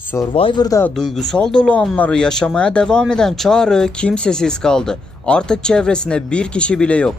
Survivor'da duygusal dolu anları yaşamaya devam eden Çağrı kimsesiz kaldı. Artık çevresinde bir kişi bile yok.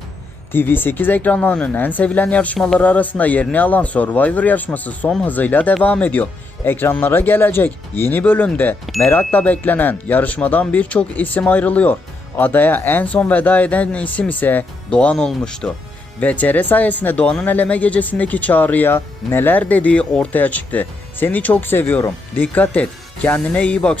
TV8 ekranlarının en sevilen yarışmaları arasında yerini alan Survivor yarışması son hızıyla devam ediyor. Ekranlara gelecek yeni bölümde merakla beklenen yarışmadan birçok isim ayrılıyor. Adaya en son veda eden isim ise Doğan olmuştu. VTR sayesinde Doğan'ın eleme gecesindeki çağrıya neler dediği ortaya çıktı. Seni çok seviyorum. Dikkat et. Kendine iyi bak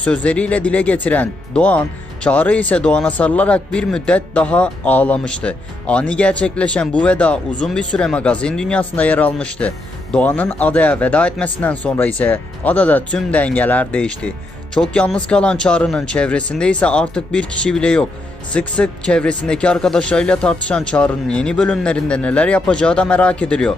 sözleriyle dile getiren Doğan, Çağrı ise Doğan'a sarılarak bir müddet daha ağlamıştı. Ani gerçekleşen bu veda uzun bir süre magazin dünyasında yer almıştı. Doğan'ın adaya veda etmesinden sonra ise adada tüm dengeler değişti. Çok yalnız kalan Çağrı'nın çevresinde ise artık bir kişi bile yok. Sık sık çevresindeki arkadaşlarıyla tartışan Çağrı'nın yeni bölümlerinde neler yapacağı da merak ediliyor.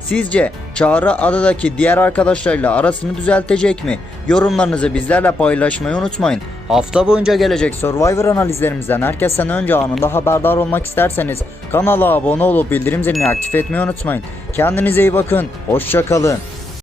Sizce Çağrı adadaki diğer arkadaşlarıyla arasını düzeltecek mi? Yorumlarınızı bizlerle paylaşmayı unutmayın. Hafta boyunca gelecek Survivor analizlerimizden herkesten önce anında haberdar olmak isterseniz kanala abone olup bildirim zilini aktif etmeyi unutmayın. Kendinize iyi bakın, hoşçakalın.